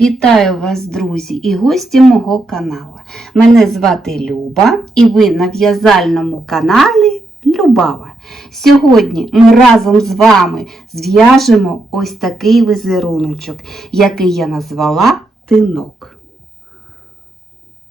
Вітаю вас, друзі і гості мого каналу. Мене звати Люба і ви на в'язальному каналі Любава. Сьогодні ми разом з вами зв'яжемо ось такий візеруночок, який я назвала тинок.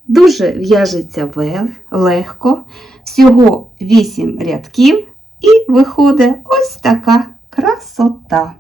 Дуже в'яжеться легко, всього 8 рядків і виходить ось така красота.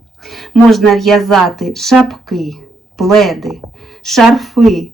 Можна в'язати шапки, пледи, шарфи,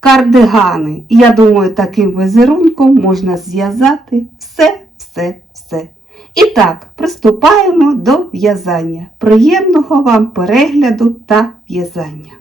кардигани. Я думаю, таким візерунком можна зв'язати все, все, все. І так, приступаємо до в'язання. Приємного вам перегляду та в'язання.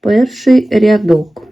Перший рядок.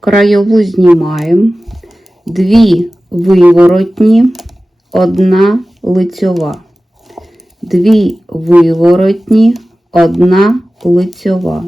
Краєву знімаємо, дві виворотні, одна лицьова. Дві виворотні, одна лицьова.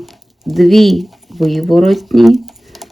Дві виворотні,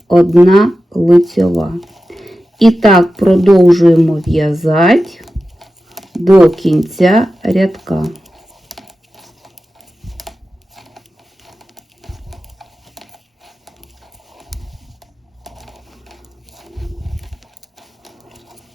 одна лицьова. І так продовжуємо в'язати до кінця рядка.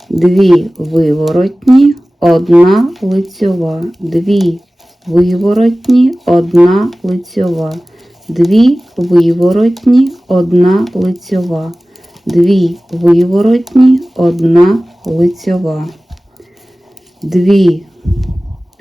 Дві виворотні, одна лицьова, дві виворотні, одна лицьова, дві виворотні, одна лицьова, дві виворотні, одна лицьова, дві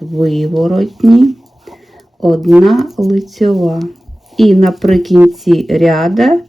виворотні, одна лицьова. І наприкінці ряда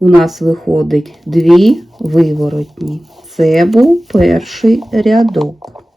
у нас виходить дві виворотні. Це був перший рядок.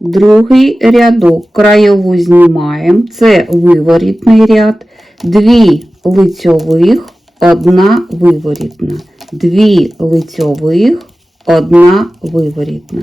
Другий рядок краєву знімаємо. Це виворітний ряд, дві лицьових, одна виворітна. Дві лицьових, одна виворітна.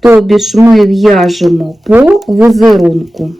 Тобі ж ми в'яжемо по візерунку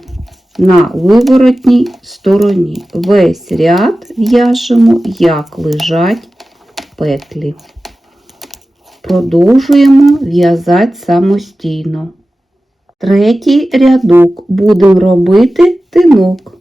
на виворотній стороні. Весь ряд в'яжемо, як лежать петлі. Продовжуємо в'язати самостійно. Третій рядок будемо робити тинок.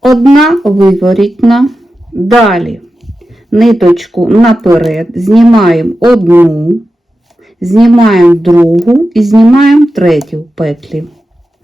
Одна виворітна. Далі ниточку наперед, знімаємо одну, знімаємо другу і знімаємо третю петлі.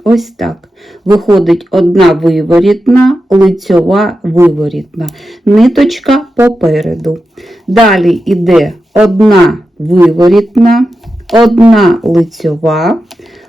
Ось так. Виходить одна виворітна, лицьова виворітна. Ниточка попереду. Далі йде одна виворітна, одна лицьова,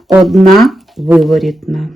одна виворітна.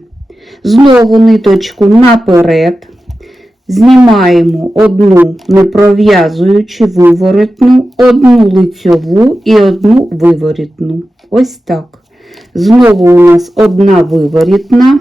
Знову ниточку наперед. Знімаємо одну не пров'язуючи виворітну, одну лицьову і одну виворітну. Ось так. Знову у нас одна виворітна,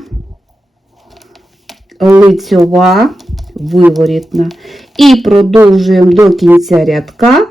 лицьова, виворітна. І продовжуємо до кінця рядка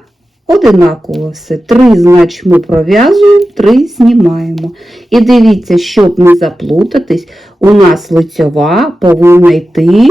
одинаково все. Три, значить, ми пров'язуємо, три знімаємо. І дивіться, щоб не заплутатись, у нас лицьова повинна йти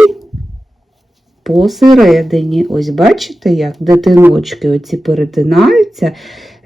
посередині. Ось бачите, як дитиночки оці перетинаються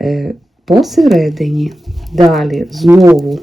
е, посередині. Далі знову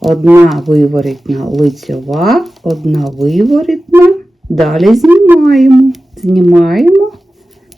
одна виворітна лицьова, одна виворітна. Далі знімаємо. Знімаємо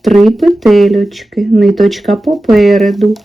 три петельочки, ниточка попереду.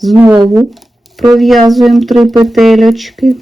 Знову пров'язуємо три петельочки.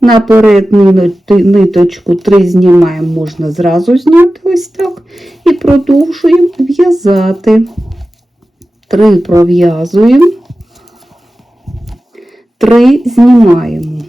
Наперед ниточку 3 знімаємо, можна зразу зняти ось так. І продовжуємо в'язати. 3 пров'язуємо, 3 знімаємо.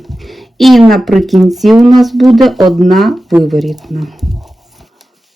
І наприкінці у нас буде одна виворітна.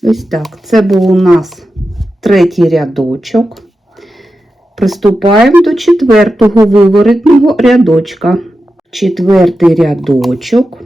Ось так. Це був у нас третій рядочок. Приступаємо до четвертого виворітного рядочка. Четвертий рядочок.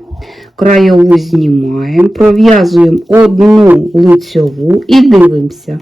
Краєву знімаємо, пров'язуємо одну лицьову і дивимося.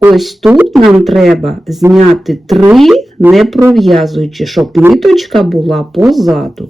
Ось тут нам треба зняти три, не пров'язуючи, щоб ниточка була позаду.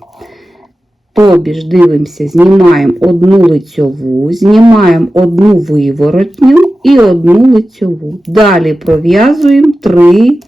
Тобі ж дивимося, знімаємо одну лицьову, знімаємо одну виворотню і одну лицьову. Далі пров'язуємо три,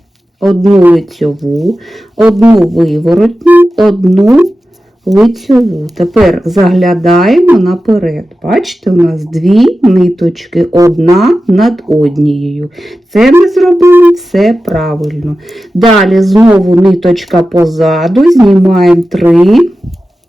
одну лицьову, одну виворотню, одну лицьову. Тепер заглядаємо наперед. Бачите, у нас дві ниточки, одна над однією. Це ми зробили все правильно. Далі знову ниточка позаду, знімаємо три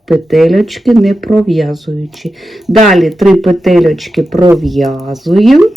петельочки, не пров'язуючи. Далі три петельочки пров'язуємо.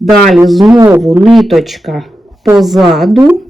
Далі знову ниточка позаду,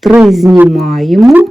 три знімаємо,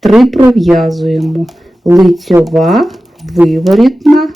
три пров'язуємо. Лицьова, виворітна,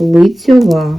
лицьова.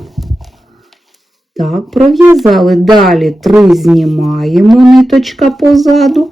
Так, пров'язали. Далі три знімаємо, ниточка позаду,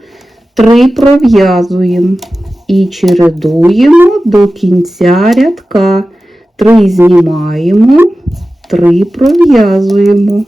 три пров'язуємо. І чередуємо до кінця рядка. Три знімаємо, три пров'язуємо.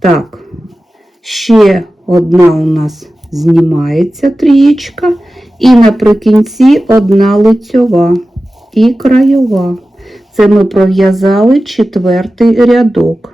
Так, ще одна у нас знімається трієчка, і наприкінці одна лицьова і краєва. Це ми пров'язали четвертий рядок.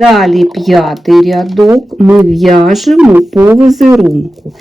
Далі п'ятий рядок ми в'яжемо по візерунку.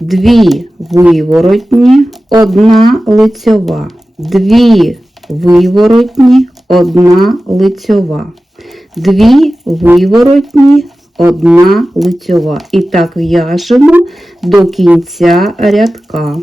Дві виворотні, одна лицьова. Дві виворотні, одна лицьова. Дві виворотні, одна лицьова. І так в'яжемо до кінця рядка.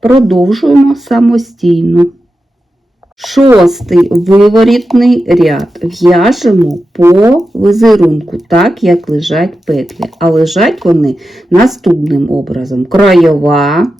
Продовжуємо самостійно. Шостий виворітний ряд в'яжемо по візерунку, так як лежать петлі. А лежать вони наступним образом: краєва,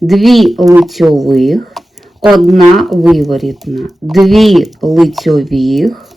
дві лицьових, одна виворітна, дві лицьових,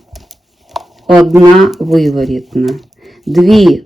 одна виворітна, дві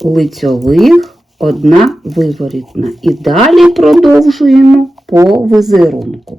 лицьових, одна виворітна. І далі продовжуємо по візерунку.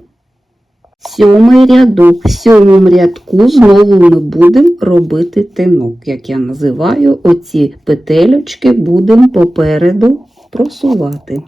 Сьомий рядок. В сьомому рядку знову ми будемо робити тинок, як я називаю, оці петельочки будемо попереду просувати.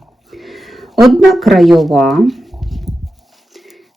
Одна краєва,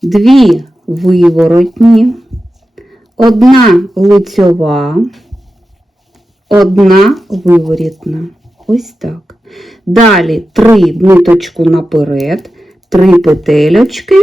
дві виворотні, одна лицьова, одна виворітна. Ось так. Далі три ниточку наперед, три петельочки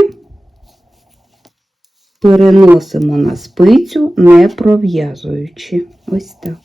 переносимо на спицю, не пров'язуючи. Ось так.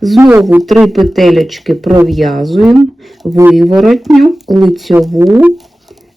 Знову три петелечки пров'язуємо, виворотню, лицьову,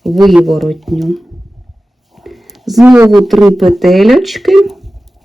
виворотню. Знову три петелечки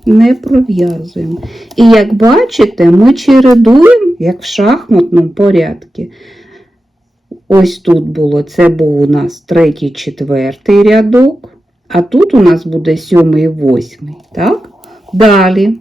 не пров'язуємо. І як бачите, ми чередуємо, як в шахматному порядку. Ось тут було, це був у нас третій, четвертий рядок. А тут у нас буде сьомий восьмий. Так? Далі.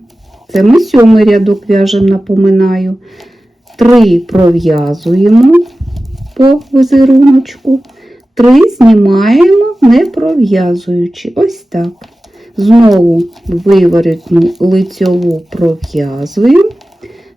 Це ми сьомий рядок в'яжемо, напоминаю. Три пров'язуємо по візеруночку. Три знімаємо, не пров'язуючи. Ось так. Знову виворотну лицьову пров'язуємо.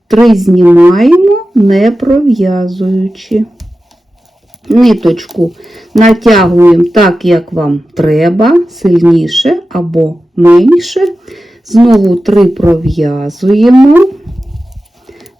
Три знімаємо, не пров'язуючи. Ниточку натягуємо так, як вам треба, сильніше або менше. Знову три пров'язуємо,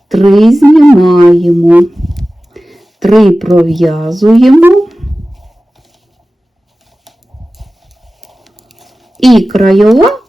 три знімаємо, три пров'язуємо. І краєва,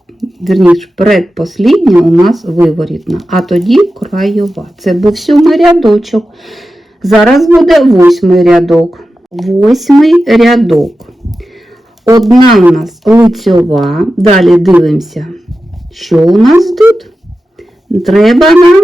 верніше, передпослідня у нас виворітна, а тоді краєва. Це був сьомий рядочок. Зараз буде восьмий рядок. Восьмий рядок. Одна у нас лицьова. Далі дивимося, що у нас тут? Треба нам?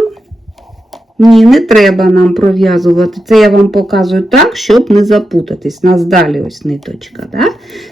Ні, не треба нам пров'язувати. Це я вам показую так, щоб не запутатись. У нас далі ось ниточка. Да?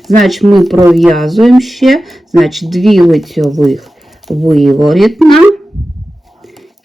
Значить, ми пров'язуємо ще, значить, дві лицьових виворітна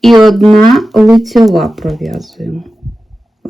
і одна лицьова пров'язуємо.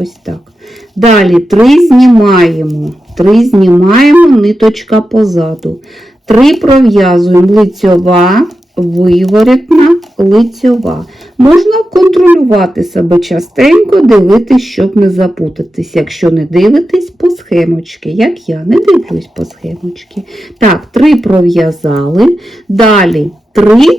Ось так. Далі три знімаємо, три знімаємо ниточка позаду. Три пров'язуємо лицьова, виворітна, лицьова. Можна контролювати себе частенько, дивитись, щоб не запутатись. Якщо не дивитесь по схемочки, як я не дивлюсь по схемочки. Так, три пров'язали. Далі три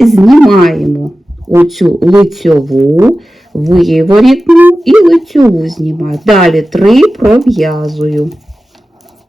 знімаємо оцю лицьову, виворітну і лицьову знімаю. Далі три пров'язую.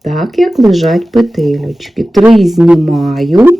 Так, як лежать петельочки. Три знімаю,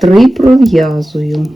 три пров'язую.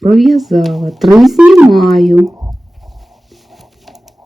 Пров'язала, три знімаю,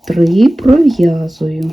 три пров'язую.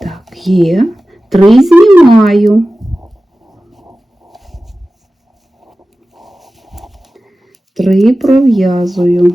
Так, є. Три знімаю. Три пров'язую.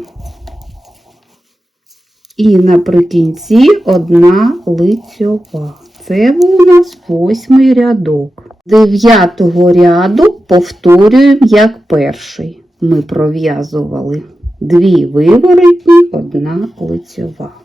І наприкінці одна лицьова. Це у нас восьмий рядок. Дев'ятого ряду повторюємо як перший. Ми пров'язували дві виворотні, одна лицьова.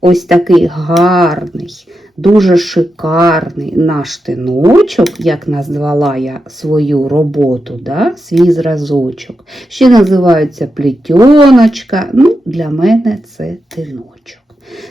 Ось такий гарний, дуже шикарний наш тиночок, як назвала я свою роботу, да, свій зразочок. Ще називається плітьоночка. Ну, для мене це тиночок.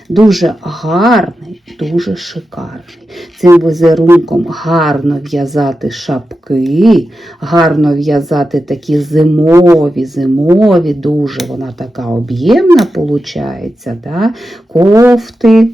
Дуже гарний, дуже шикарний. Цим візерунком гарно в'язати шапки, гарно в'язати такі зимові, зимові, дуже вона така об'ємна виходить, да? кофти,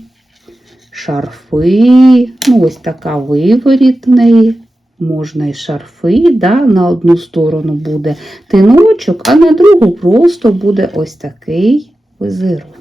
шарфи, ну ось така виворіт в неї. Можна і шарфи, да? на одну сторону буде тиночок, а на другу просто буде ось такий візеруночок.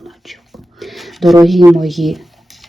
Дорогі мої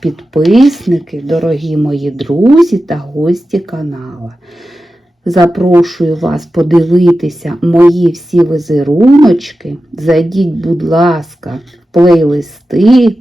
підписники, дорогі мої друзі та гості канала. Запрошую вас подивитися мої всі візеруночки. Зайдіть, будь ласка, в плейлисти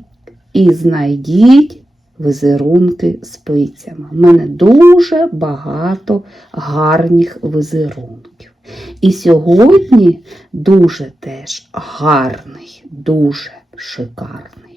і знайдіть візерунки з пицями. У мене дуже багато гарних візерунків. І сьогодні дуже теж гарний, дуже шикарний.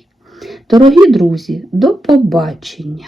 Дорогі друзі, до побачення!